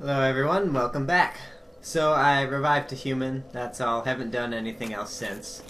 Hello everyone, welcome back. So I revived a human, that's all. Haven't done anything else since.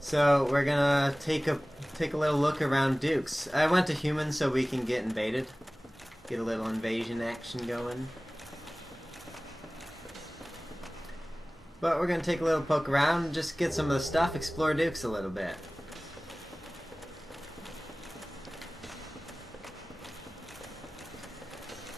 So we're gonna take a take a little look around Dukes. I went to human so we can get invaded. Get a little invasion action going. But we're gonna take a little poke around, just get some of the stuff, explore Dukes a little bit.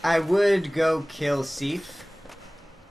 I would go kill Seath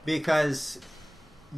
because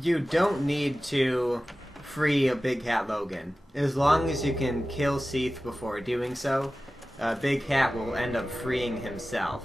you don't need to free a Big Hat Logan. As long as you can kill Seath before doing so, uh, Big Hat will end up freeing himself.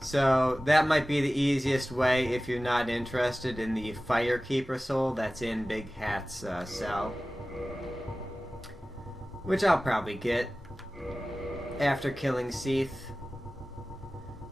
So that might be the easiest way if you're not interested in the Firekeeper soul that's in Big Hat's uh, cell. Which I'll probably get after killing Seath.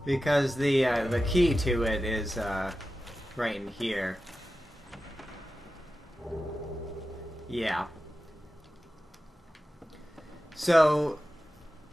Because the uh, the key to it is uh, right in here. Yeah. So,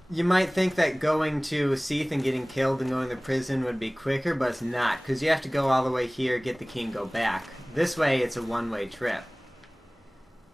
you might think that going to Seath and getting killed and going to prison would be quicker, but it's not, because you have to go all the way here, get the key, and go back. This way, it's a one-way trip.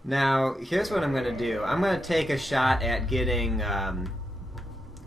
Now, here's what I'm going to do. I'm going to take a shot at getting um,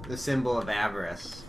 the symbol of avarice.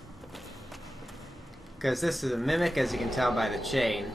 Because this is a mimic, as you can tell by the chain.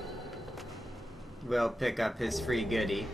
We'll pick up his free goodie.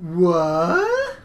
What?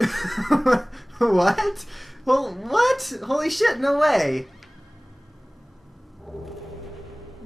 what? Well, what? Holy shit, no way.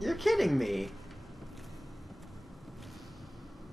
You're kidding me.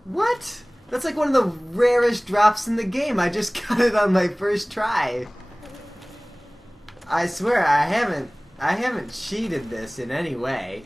What? That's like one of the rarest drops in the game. I just got it on my first try. I swear I haven't I haven't cheated this in any way.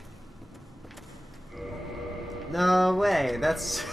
No way. That's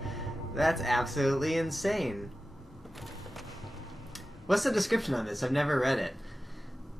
that's absolutely insane. What's the description on this? I've never read it.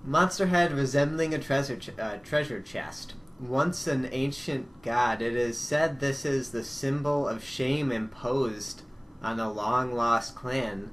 Monster head resembling a treasure ch uh, treasure chest. Once an ancient god, it is said this is the symbol of shame imposed on a long lost clan,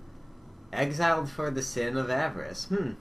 exiled for the sin of avarice. Hmm.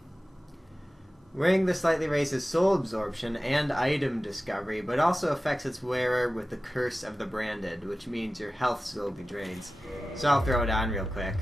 Wearing this slightly raises soul absorption and item discovery, but also affects its wearer with the curse of the branded, which means your health slowly drains. So I'll throw it on real quick.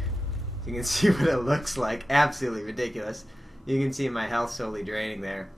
So you can see what it looks like. Absolutely ridiculous. You can see my health slowly draining there.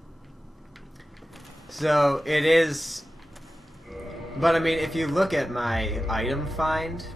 So it is... But I mean, if you look at my item find...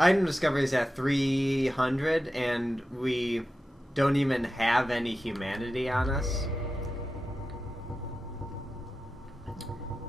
Item discovery is at 300, and we don't even have any humanity on us.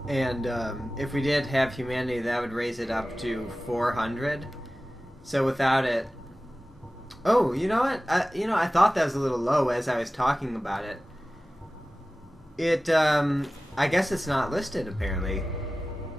And um, if we did have humanity, that would raise it up to 400. So without it... Oh, you know what? I, you know, I thought that was a little low as I was talking about it. It, um... I guess it's not listed, apparently.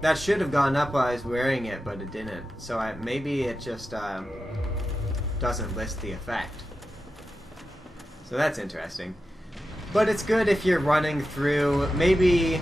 That should have gone up while I was wearing it, but it didn't. So I, maybe it just, um, doesn't list the effect. So that's interesting. But it's good if you're running through maybe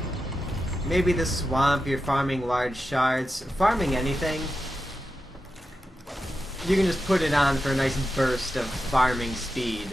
maybe the swamp, you're farming large shards, farming anything. You can just put it on for a nice burst of farming speed.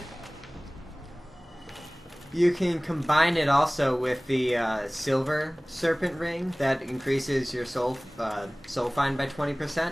You can combine it also with the uh, silver serpent ring that increases your soul uh, soul find by 20%,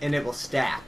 and it will stack.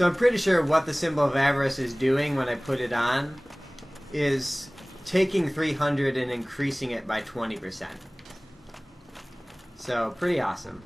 So I'm pretty sure what the symbol of avarice is doing when I put it on is taking 300 and increasing it by 20%. So pretty awesome.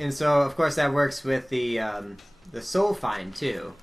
And so, of course, that works with the um, the soul find too.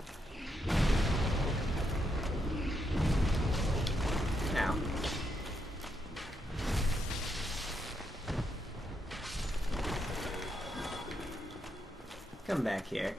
Back here.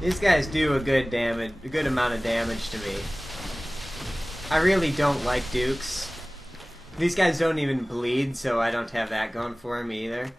These guys do a good damage, a good amount of damage to me. I really don't like Dukes. These guys don't even bleed, so I don't have that going for me either.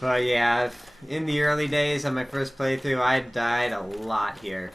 But yeah, in the early days of my first playthrough, I died a lot here.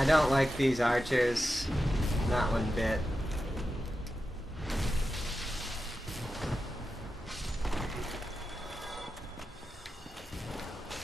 I don't like these archers. Not one bit.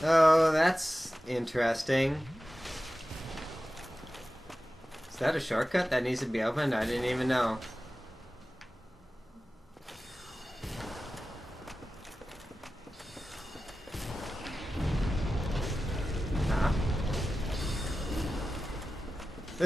Oh, that's interesting. Is that a shortcut that needs to be opened? I didn't even know.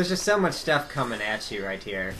There's just so much stuff coming at you right here.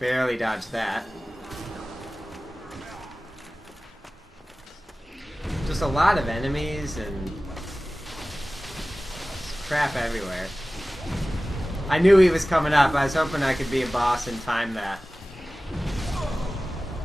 Barely dodged that. Just a lot of enemies and crap everywhere. I knew he was coming up. I was hoping I could be a boss and time that.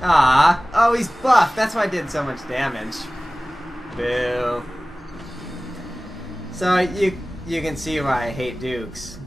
Ah, oh, he's buff. That's why I did so much damage. Boo. So you you can see why I hate dukes.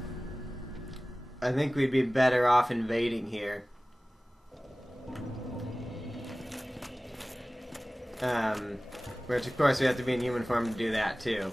I think we'd be better off invading here. Um, which of course we have to be in human form to do that too.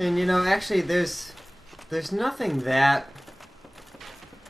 And you know, actually, there's there's nothing that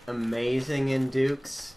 amazing in Dukes.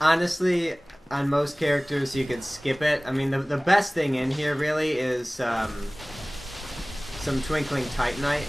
Honestly, on most characters, you could skip it. I mean, the the best thing in here really is um, some Twinkling Titanite.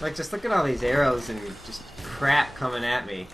Like, just look at all these arrows and just crap coming at me.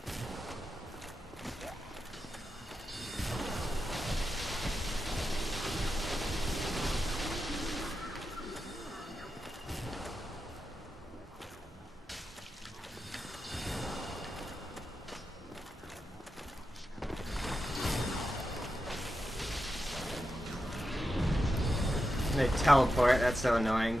Teleport, that's so annoying.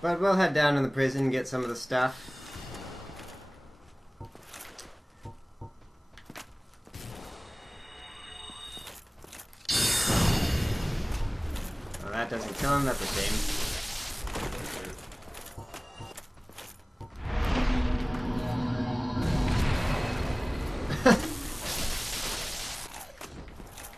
But we'll head down to the prison and get some of the stuff.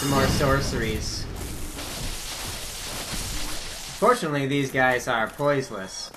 Some more sorceries. Fortunately, these guys are poiseless.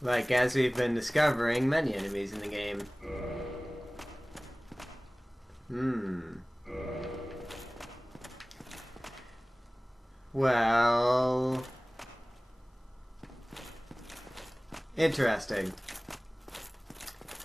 Like, as we've been discovering, many enemies in the game. Hmm. Well... Interesting.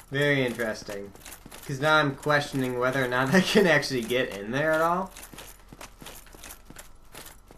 Very interesting. Because now I'm questioning whether or not I can actually get in there at all.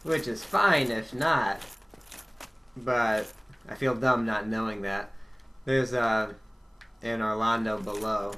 Which is fine if not. But I feel dumb not knowing that. There's uh, an Orlando below.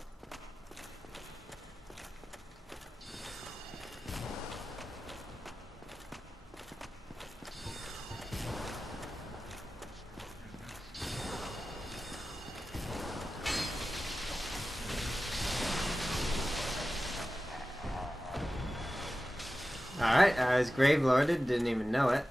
Alright, I was Grave Lorded, didn't even know it.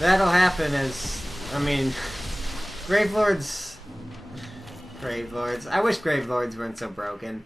That'll happen as, I mean, Grave Lords... Grave Lords. I wish Grave Lords weren't so broken.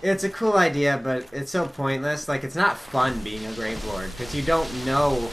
It's a cool idea, but it's so pointless. Like, it's not fun being a Grave Lord, because you don't know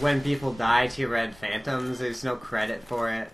when people die to Red Phantoms. There's no credit for it.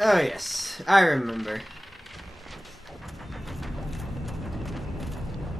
Oh yes, I remember.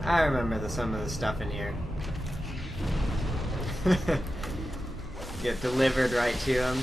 I remember the, some of the stuff in here. Get delivered right to him.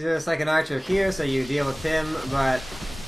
There's like an archer here, so you deal with him, but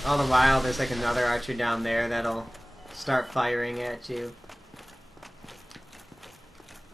all the while there's like another archer down there that'll start firing at you.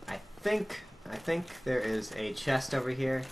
I think, I think there is a chest over here,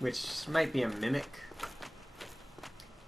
which might be a mimic.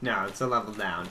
No, it's a level down.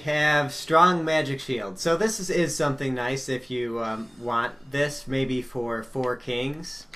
Have Strong Magic Shield. So this is, is something nice if you um, want this, maybe for four kings.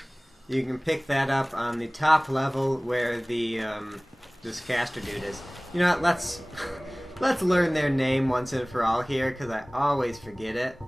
You can pick that up on the top level where the um, this caster dude is. You know what, let's, let's learn their name once and for all here, because I always forget it.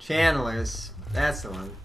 Channelers, that's the one.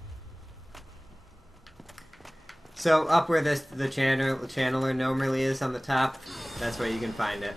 So up where this the channel, channeler normally is on the top, that's where you can find it.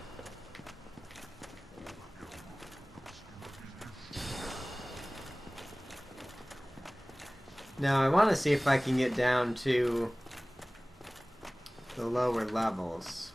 Now I want to see if I can get down to the lower levels.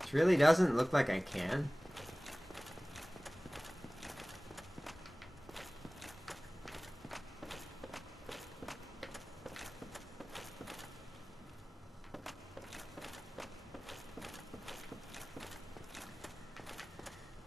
It really doesn't look like I can.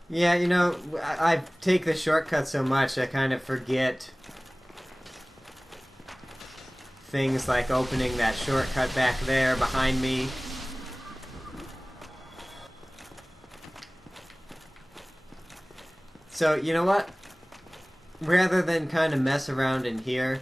Yeah, you know, I, I take the shortcut so much, I kind of forget things like opening that shortcut back there behind me. So, you know what? Rather than kind of mess around in here,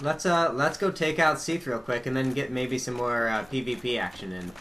let's uh let's go take out Seath real quick and then get maybe some more uh, PvP action in.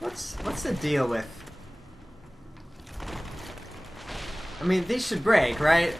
What's what's the deal with? I mean, these should break, right?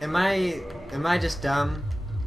Am I am I just dumb?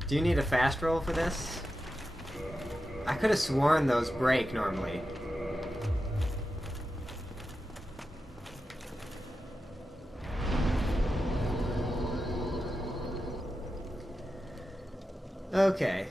Do you need a fast roll for this? I could have sworn those break normally. Okay.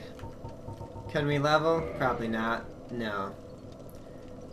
Can we level? Probably not. No.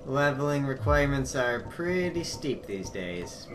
Leveling requirements are pretty steep these days.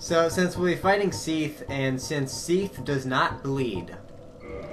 So, since we'll be fighting Seath, and since Seath does not bleed,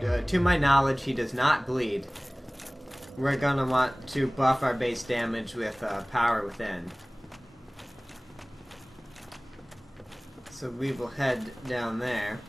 uh, to my knowledge, he does not bleed, we're gonna want to buff our base damage with uh, Power Within. So we will head down there.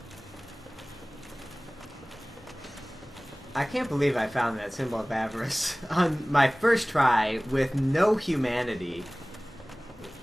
I can't believe I found that symbol of avarice on my first try with no humanity.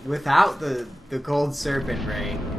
Without the, the gold serpent ring.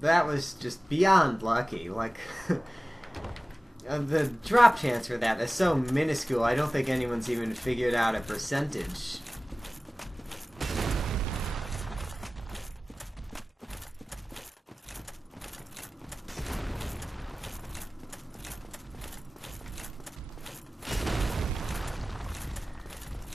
That was just beyond lucky. Like, uh, the drop chance for that is so minuscule, I don't think anyone's even figured out a percentage.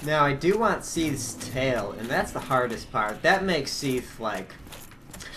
Now, I do want Seath's tail, and that's the hardest part. That makes Seath, like,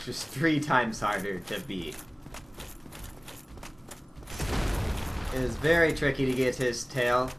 just three times harder to beat. It is very tricky to get his tail.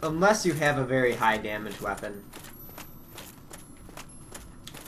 Unless you have a very high damage weapon.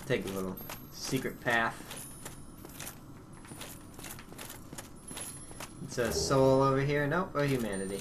Take a little secret path. It's a soul over here. Nope, or humanity.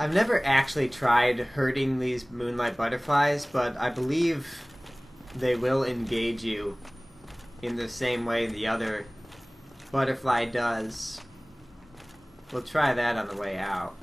I've never actually tried hurting these moonlight butterflies, but I believe they will engage you in the same way the other butterfly does. We'll try that on the way out.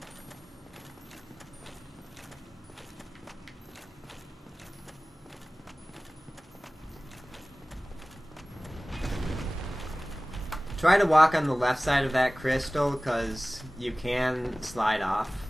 Try to walk on the left side of that crystal, because you can slide off.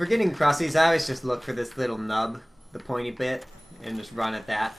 For getting across these, I always just look for this little nub, the pointy bit, and just run at that.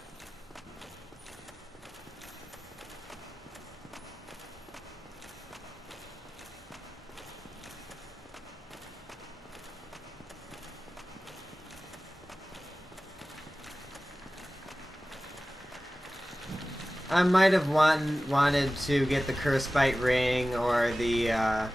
I might have want, wanted to get the Curse Bite Ring or the, uh,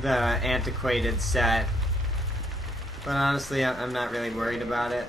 the antiquated set. But honestly, I'm not really worried about it.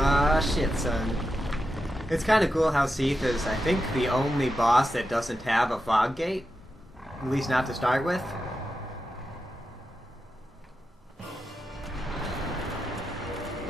Ah, shit, son. It's kind of cool how Seath is, I think, the only boss that doesn't have a fog gate. At least not to start with.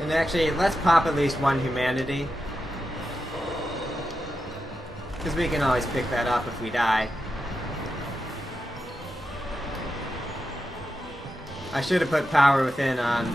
And actually, let's pop at least one humanity. Because we can always pick that up if we die. I should have put power within on.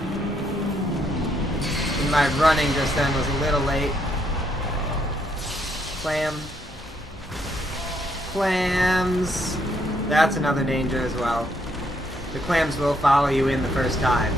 My running just then was a little late. Clam. Clams. That's another danger as well. The clams will follow you in the first time.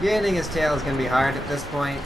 Getting his tail is going to be hard at this point.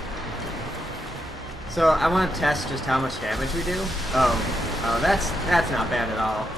So I want to test just how much damage we do. Oh, oh, that's that's not bad at all.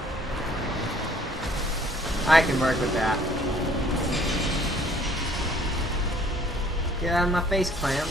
I can work with that. Get out of my face, clam.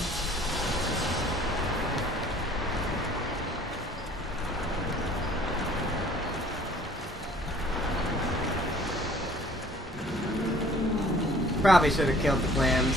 Probably should have killed the clams.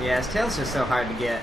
Yeah, his tail's just so hard to get.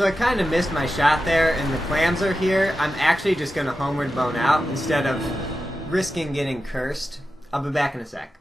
So I kind of missed my shot there, and the clams are here. I'm actually just going to homeward bone out instead of risking getting cursed. I'll be back in a sec.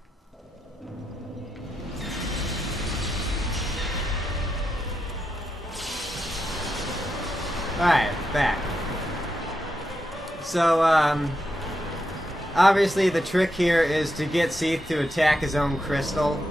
Alright, back. So, um, obviously the trick here is to get Seath to attack his own crystal.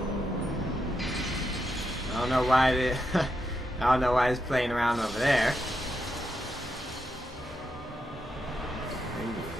I don't know why the, I don't know why he's playing around over there.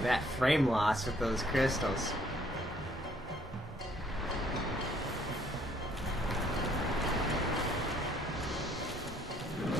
That frame loss with those crystals.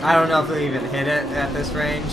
I don't know if he'll even hit it at this range.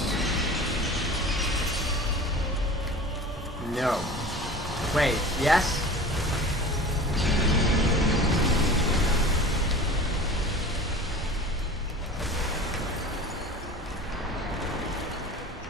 No. Wait, yes?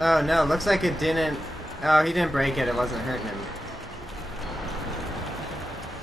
Oh no, looks like it didn't... Oh, he didn't break it, it wasn't hurting him.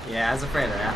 Yeah, I was afraid of that.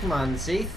Come on, Seath.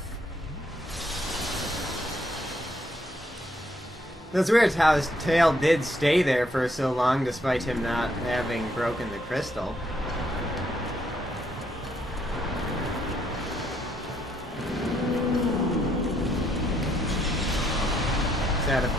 That's weird how his tail did stay there for so long despite him not having broken the crystal.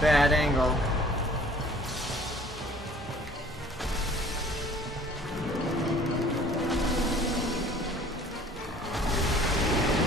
Bad angle.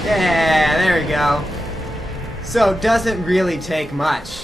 Yeah, there we go. So, doesn't really take much.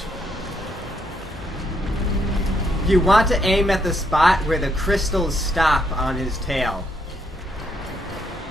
You want to aim at the spot where the crystals stop on his tail.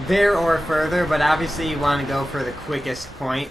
There or further, but obviously you want to go for the quickest point.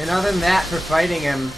And other than that, for fighting him,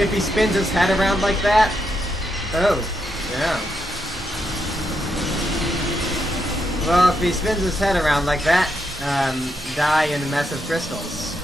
if he spins his head around like that, oh, yeah. Well, if he spins his head around like that, um, die in a mess of crystals.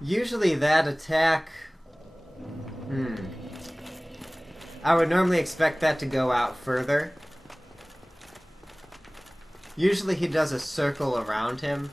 Usually that attack... Hmm. I would normally expect that to go out further. Usually he does a circle around him.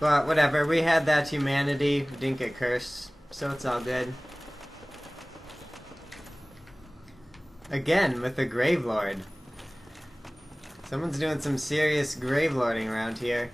But whatever, we had that humanity, we didn't get cursed, so it's all good. Again, with the Grave Lord. Someone's doing some serious Grave Lording around here.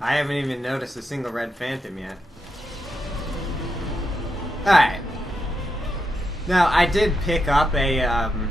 I haven't even noticed a single red phantom yet. Alright. Now, I did pick up a, um,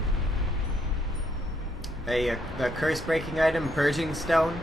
a, a, curse-breaking item, Purging Stone.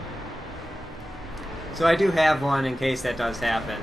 So I do have one in case that does happen.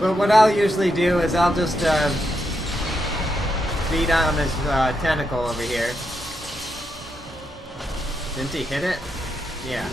But what I'll usually do is I'll just uh, beat on his uh, tentacle over here. Didn't he hit it? Yeah.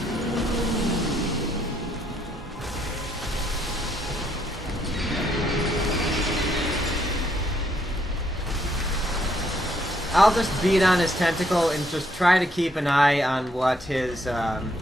I'll just beat on his tentacle and just try to keep an eye on what his um,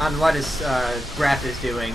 on what his uh, breath is doing.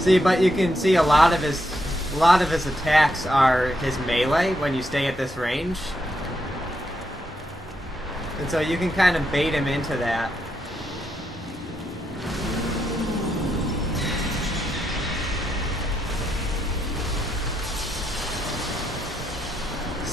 See, but you can see a lot of his a lot of his attacks are his melee when you stay at this range. And so you can kind of bait him into that.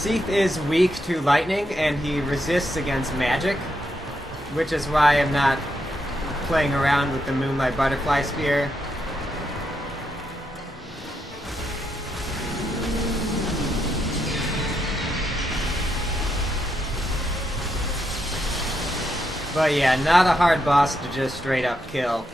Seath is weak to lightning, and he resists against magic, which is why I'm not playing around with the Moonlight Butterfly Spear. But yeah, not a hard boss to just straight up kill.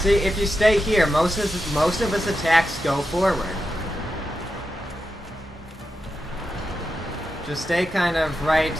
See, if you stay here, most of most of his attacks go forward. Just stay kind of right,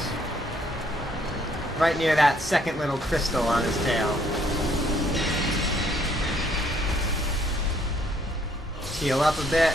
right near that second little crystal on his tail. Heal up a bit.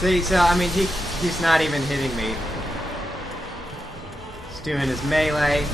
See, so, I mean, he He's not even hitting me. He's doing his melee.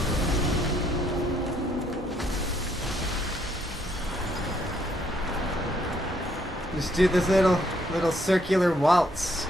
Just do this little, little circular waltz.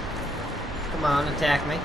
Come on, attack me.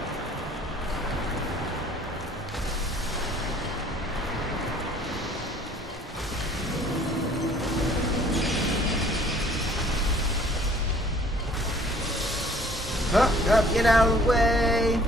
Get out of the way.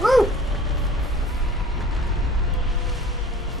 Woo!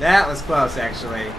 That was close, actually.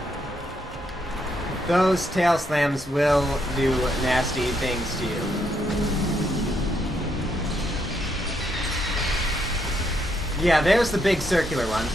Those tail slams will do nasty things to you. Yeah, there's the big circular one.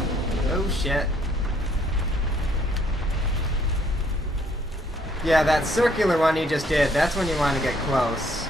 Oh shit. Yeah, that circular one you just did, that's when you want to get close.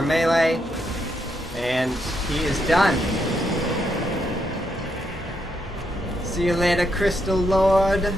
More melee, and he is done. See you later, Crystal Lord.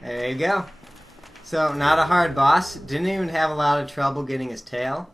There you go. So, not a hard boss. Didn't even have a lot of trouble getting his tail.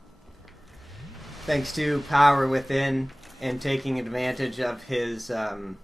Thanks to power within and taking advantage of his um,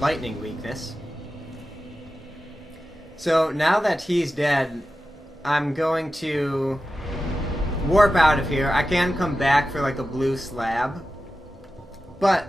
lightning weakness. So, now that he's dead, I'm going to warp out of here. I can come back for like a blue slab. But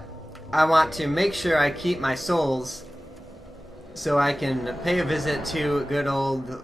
I want to make sure I keep my souls so I can pay a visit to good old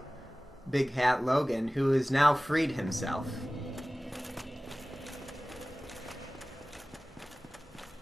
Big Hat Logan, who has now freed himself.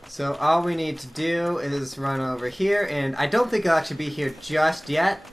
So all we need to do is run over here, and I don't think I'll actually be here just yet,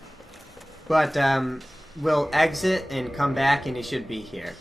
but um, we'll exit and come back and he should be here.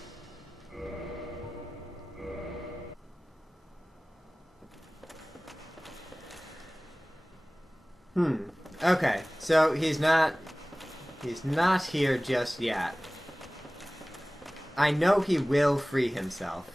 Hmm. Okay, so he's not he's not here just yet. I know he will free himself.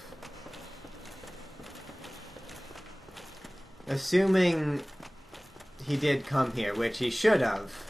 Assuming he did come here, which he should have.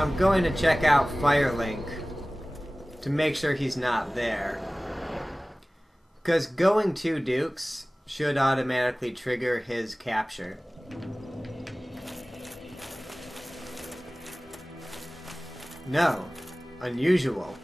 I'm going to check out Firelink to make sure he's not there. Because going to Duke's should automatically trigger his capture. No. Unusual.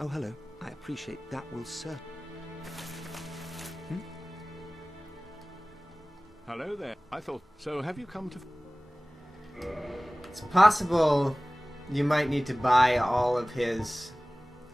Oh, hello. I appreciate that will serve. Hmm? Hello there. I thought, so have you come to... It's possible you might need to buy all of his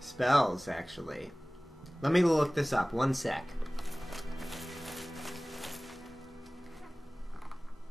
spells, actually. Let me look this up. One sec.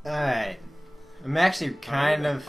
Alright. I'm actually kind of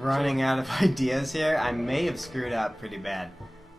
running out of ideas here. I may have screwed up pretty bad.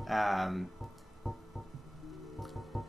Um,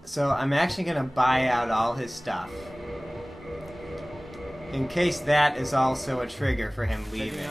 so I'm actually going to buy out all his stuff. In case that is also a trigger for him leaving.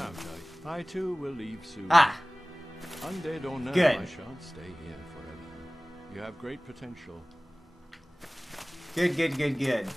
I too will leave soon. Ah! Undead or no, Good. I shan't stay here forever. You have great potential. Good, good, good, good.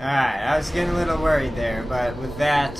Alright, I was getting a little worried there, but with that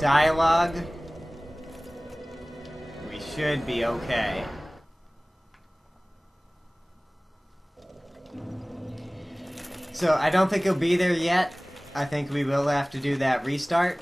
dialogue, we should be okay. So, I don't think he'll be there yet. I think we will have to do that restart.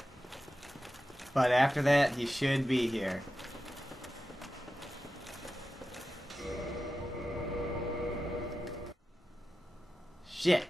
But after that, he should be here. Shit.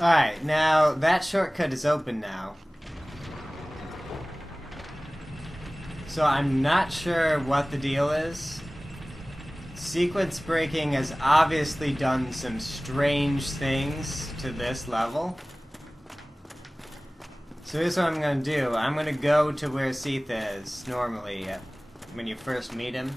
Alright, now that shortcut is open now. So I'm not sure what the deal is. Sequence breaking has obviously done some strange things to this level. So here's what I'm gonna do. I'm gonna go to where Seath is, normally, uh, when you first meet him.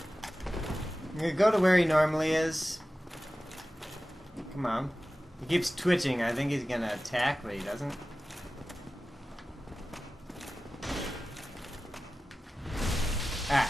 I'm gonna go to where he normally is. Come on. He keeps twitching. I think he's gonna attack, but he doesn't. Alright.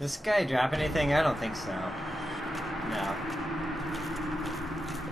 This guy drop anything? I don't think so. No.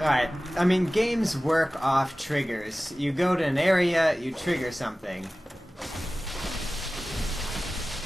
Alright, I mean, games work off triggers. You go to an area, you trigger something.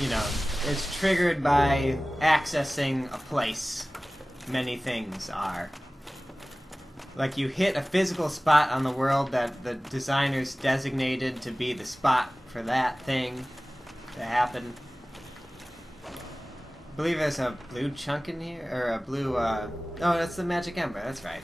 You know, it's triggered by accessing a place. Many things are. Like you hit a physical spot on the world that the designers designated to be the spot for that thing to happen. I believe there's a blue chunk in here, or a blue, uh... Oh, that's the magic ember, that's right.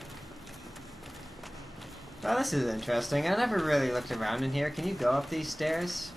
Well, this is interesting. I never really looked around in here. Can you go up these stairs?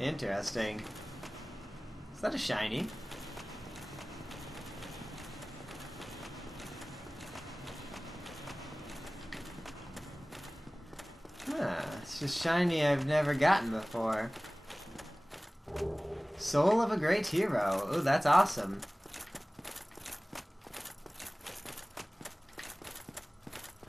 Interesting. Is that a shiny? Huh, It's just shiny I've never gotten before. Soul of a Great Hero. Oh, that's awesome.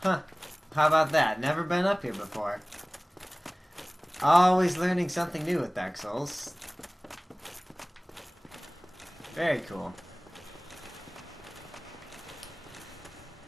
Huh. How about that? Never been up here before. Always learning something new with Dark Souls. Very cool.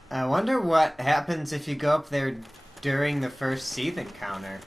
I wonder what happens if you go up there during the first Seath encounter.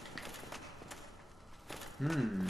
Hmm.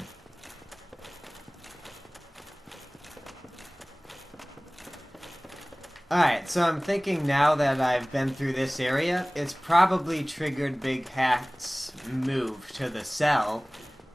Alright, so I'm thinking now that I've been through this area, it's probably triggered Big Hat's move to the cell,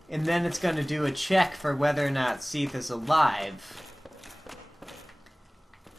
and then it's going to do a check for whether or not Seath is alive.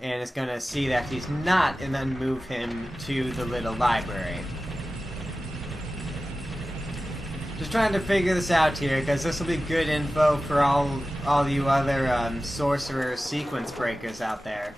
And it's going to see that he's not, and then move him to the little library. Just trying to figure this out here, because this will be good info for all all you other um, sorcerer sequence breakers out there.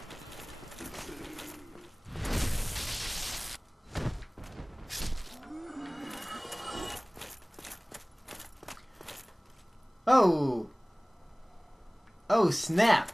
Oh! Oh, snap!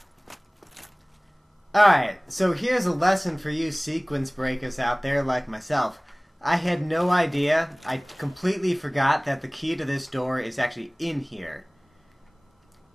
Alright, so here's a lesson for you sequence breakers out there like myself. I had no idea, I completely forgot that the key to this door is actually in here.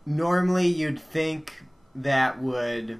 Normally you'd think that would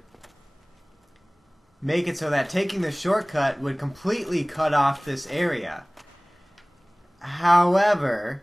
make it so that taking the shortcut would completely cut off this area. However,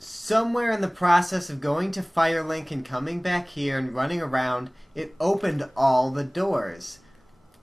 somewhere in the process of going to Firelink and coming back here and running around, it opened all the doors.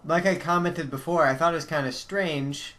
Like I commented before, I thought it was kind of strange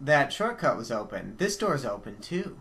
that shortcut was open. This door's open too.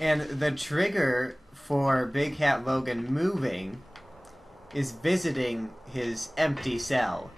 And the trigger for Big Hat Logan moving is visiting his empty cell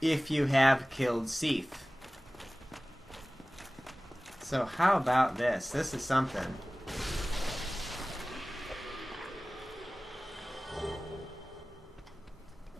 if you have killed Seath. So how about this? This is something.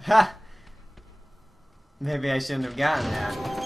Ha! Maybe I shouldn't have gotten that.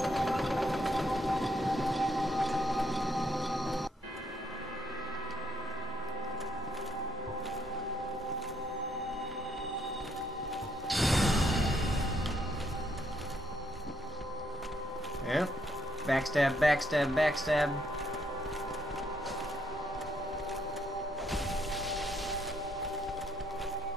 Backstab, backstab.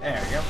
There we go.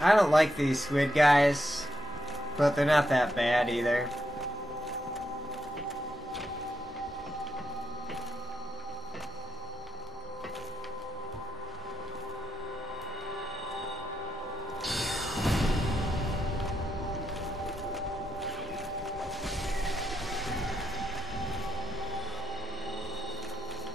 I don't like these squid guys, but they're not that bad either.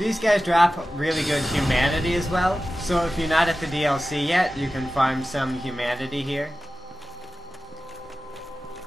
These guys drop really good humanity as well, so if you're not at the DLC yet, you can farm some humanity here.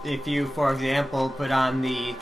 If you, for example, put on the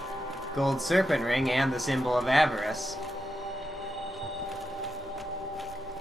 gold serpent ring and the symbol of avarice.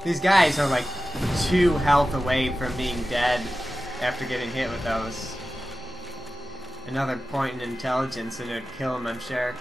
These guys are like two health away from being dead after getting hit with those. Another point in intelligence and it would kill them, I'm sure.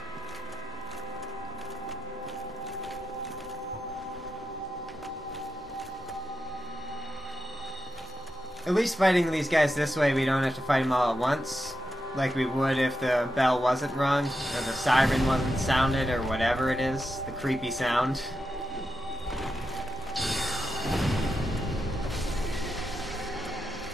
At least fighting these guys this way, we don't have to fight them all at once. Like we would if the bell wasn't rung, or the siren wasn't sounded, or whatever it is. The creepy sound.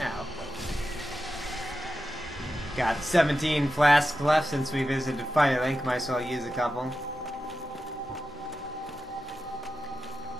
Ow. Got 17 flasks left since we visited Firelink, might as well use a couple.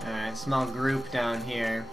Alright, small group down here.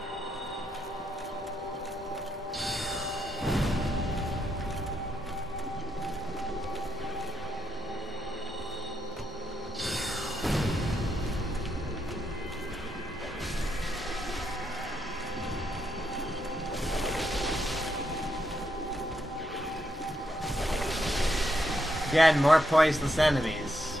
Again, more poisonous enemies.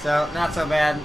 So, not so bad.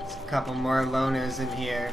There's a couple more loners in here.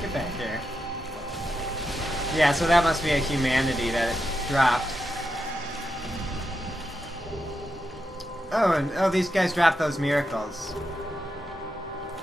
Get back here. Yeah, so that must be a humanity that dropped. Oh, and oh, these guys drop those miracles.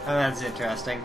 Oh, that's interesting.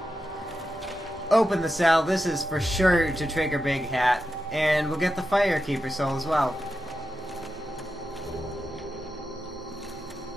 Open the cell. This is for sure to trigger Big Hat, and we'll get the Firekeeper soul as well.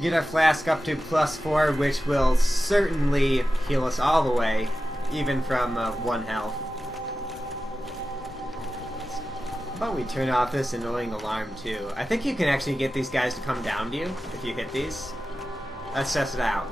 Get our flask up to plus four, which will certainly heal us all the way, even from uh, one health. How about we turn off this annoying alarm too? I think you can actually get these guys to come down to you if you hit these. Let's test it out.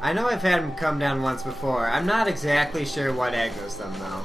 I know I've had them come down once before. I'm not exactly sure what aggroes them though.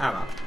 Oh well. Well.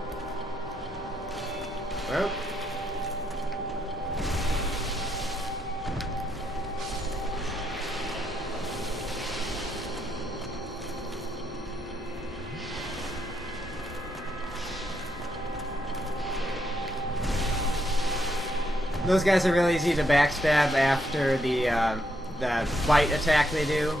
Guys are really easy to backstab after the uh, the bite attack they do.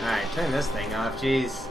Alright, turn this thing off, jeez.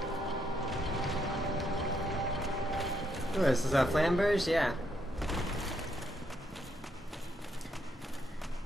Ooh, this is a flamberge? Yeah.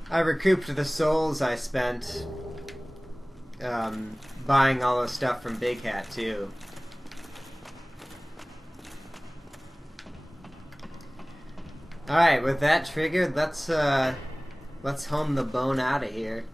I recouped the souls I spent um, buying all the stuff from Big Hat, too. Alright, with that triggered, let's, uh, let's home the bone out of here.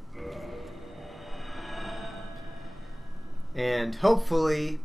And hopefully,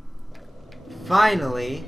finally,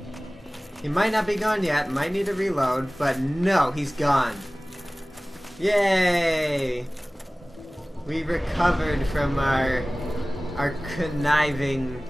he might not be gone yet, might need to reload, but no, he's gone. Yay! We recovered from our our conniving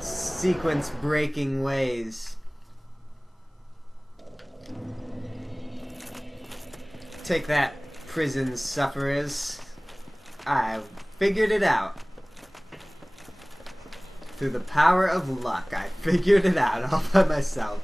sequence breaking ways. Take that, prison sufferers. I figured it out. Through the power of luck, I figured it out all by myself.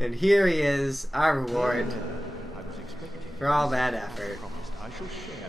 And here he is, our reward for all that effort. I shall share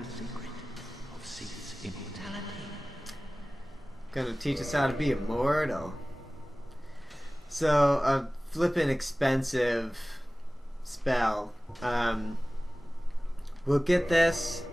the secret of immortality. Gonna teach us how to be immortal. So, a flippin' expensive spell. Um, we'll get this.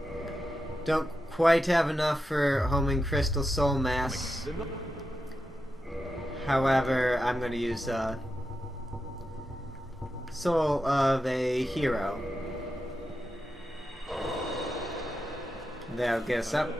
Don't quite have enough for homing crystal soul mass. However, I'm gonna use uh, soul of a hero. That'll get us up.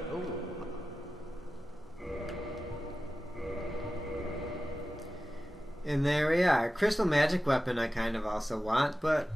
And there we are. Crystal magic weapon I kind of also want, but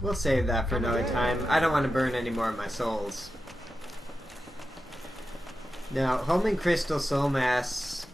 we'll save that for another time. I don't want to burn any more of my souls. Now, homing crystal soul mass.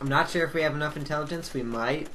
I'm not sure if we have enough intelligence. We might.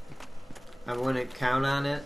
I wouldn't count on it.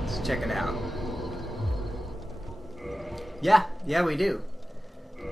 Let's check it out. Yeah, yeah, we do.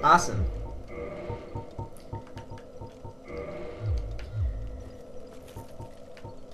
Awesome.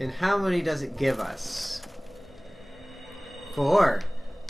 And how many does it give us? Four.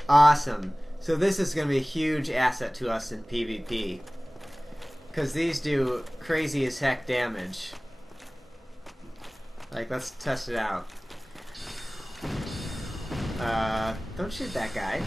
Awesome. So this is going to be a huge asset to us in PvP. Because these do crazy as heck damage. Like, let's test it out. Uh, don't shoot that guy.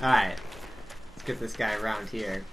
Alright. Let's get this guy around here.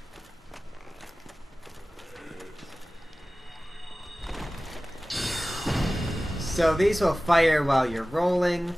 So these will fire while you're rolling.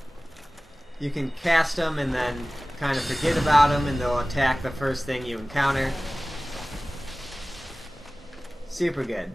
You can cast them and then kind of forget about them and they'll attack the first thing you encounter. Super good.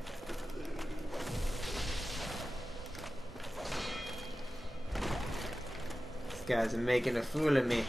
These guys are making a fool of me.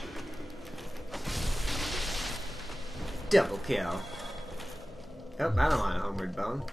Double kill. Oh, I don't want a homeward bone.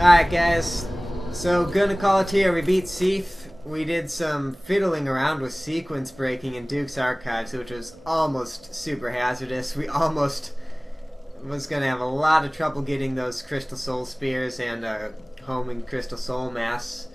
Alright guys, so gonna call it here. We beat Seath. We did some fiddling around with sequence breaking in Duke's Archives, which was almost super hazardous. We almost was gonna have a lot of trouble getting those Crystal Soul Spears and uh, homing Crystal Soul Mass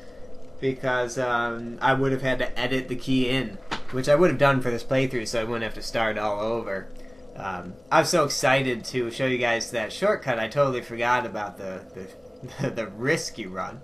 because um, I would have had to edit the key in, which I would have done for this playthrough so I wouldn't have to start all over. Um, I'm so excited to show you guys that shortcut, I totally forgot about the, the, the risk you run.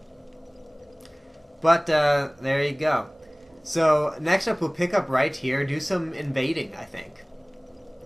But uh, there you go. So next up, we'll pick up right here, do some invading. I think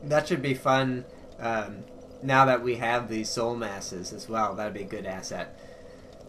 that should be fun. Um, now that we have these soul masses as well, that'd be a good asset.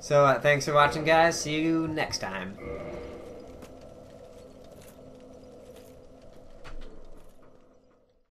So uh, thanks for watching, guys. See you next time.